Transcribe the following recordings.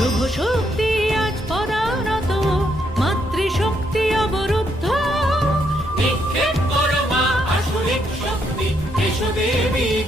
শুভ শক্তি আজ পদানত মাতৃশক্তি অবরুদ্ধ। নিক্ষেপ করো মা আসুরিক শক্তি এসো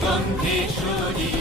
গন্ধেশ্বরী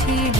ছিল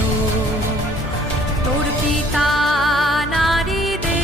তোর পিতা নারীদের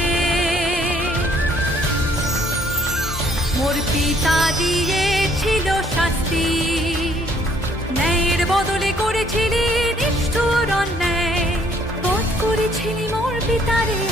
মোর পিতা দিয়েছিল শাস্তি। ন্যায়ের বদলে করেছিলি নিষ্ঠুর অন্যায়। বোধ করেছিলি মোর পিতারে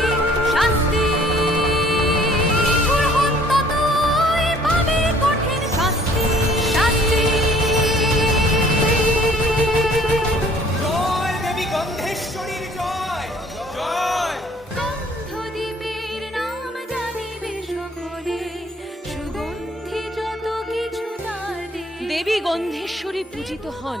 দেবী গন্ধেশ্বরী পূজিত হন,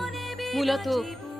মূলত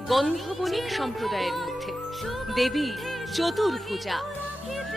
গন্ধবণিক সম্প্রদায়ের মধ্যে। দেবী চতুর্ভুজা,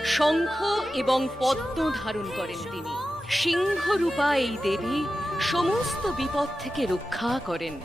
শঙ্খ এবং পদ্ম ধারণ করেন তিনি। সিংহরূপা এই দেবী সমস্ত বিপদ থেকে রক্ষা করেন।